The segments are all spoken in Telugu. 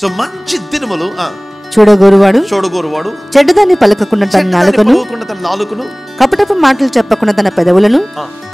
సో మంచి దినములు చూడగోరువాడు చూడగోరువాడు చెడ్డదాన్ని పలకకుండా తన నాలుకను తన నాలుకను కపటపు మాటలు చెప్పకుండా తన పెదవులను.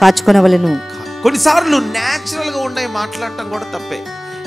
కాచుకొనవలెను. కొన్నిసార్లు న్యాచురల్గా ఉన్నాయి మాట్లాడటం కూడా తప్పే.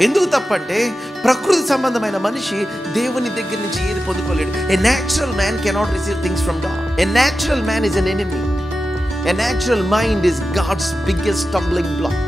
ఎందుకు తప్పంటే ప్రకృతి సంబంధమైన మనిషి దేవుని దగ్గర నుంచి ఏది పొందుకోలేడు. A natural man cannot receive things from God a natural man is an enemy a natural mind is God's biggest stumbling block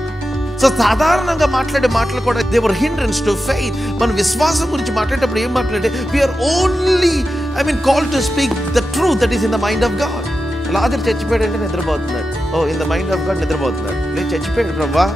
so సాధారణంగా మాట్లాడే మాటలు కూడా దేవర్ హిండ్రన్స్ టు ఫెయిత్ మన విశ్వాసం గురించి మాట్లాడేటప్పుడు ఏం మాట్లాడే we are only I mean call to speak the truth that is in the mind of God Lazarus చచ్చిపోయాడంటే నిద్రపోతున్నాడు. ఓ in the mind of God నిద్రపోతున్నాడు. లేదు చచ్చిపోయాడు ప్రభా.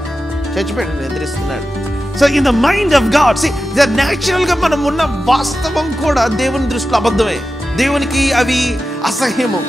చచ్చిపోయాడు నిద్రిస్తున్నాడు. So in the mind of God see the గా మనం ఉన్న వాస్తవం కూడా దేవుని దృష్టిలో అబద్ధమే. దేవునికి అవి అసహ్యము.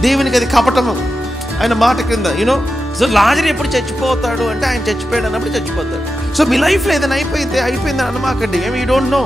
దేవునికి అది కపటము. ఆయన మాట క్రింద యూనో సో లాజర్ ఎప్పుడు చచ్చిపోతాడు అంటే ఆయన చచ్చిపోయాడు అన్నప్పుడు చచ్చిపోతాడు. సో మీ లైఫ్లో ఏదైనా అయిపోయితే అయిపోయింది అని అనమాకండి. ఏమి you don't know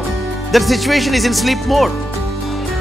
that situation is in sleep mode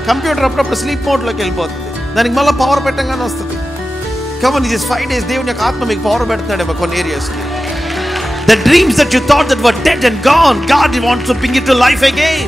computer అప్పుడప్పుడు స్లీప్ మోడ్లోకి వెళ్ళిపోతుంది. దానికి మళ్ళీ పవర్ పెట్టంగానే వస్తుంది. కమన్ ఇస్ ఫైవ్ డేస్ దేవుని యొక్క ఆత్మ మీకు పవర్ పెడుతున్నాడేమో కొన్ని ఏరియాస్కి The dreams that you thought that were dead and gone, God wants to bring it to life again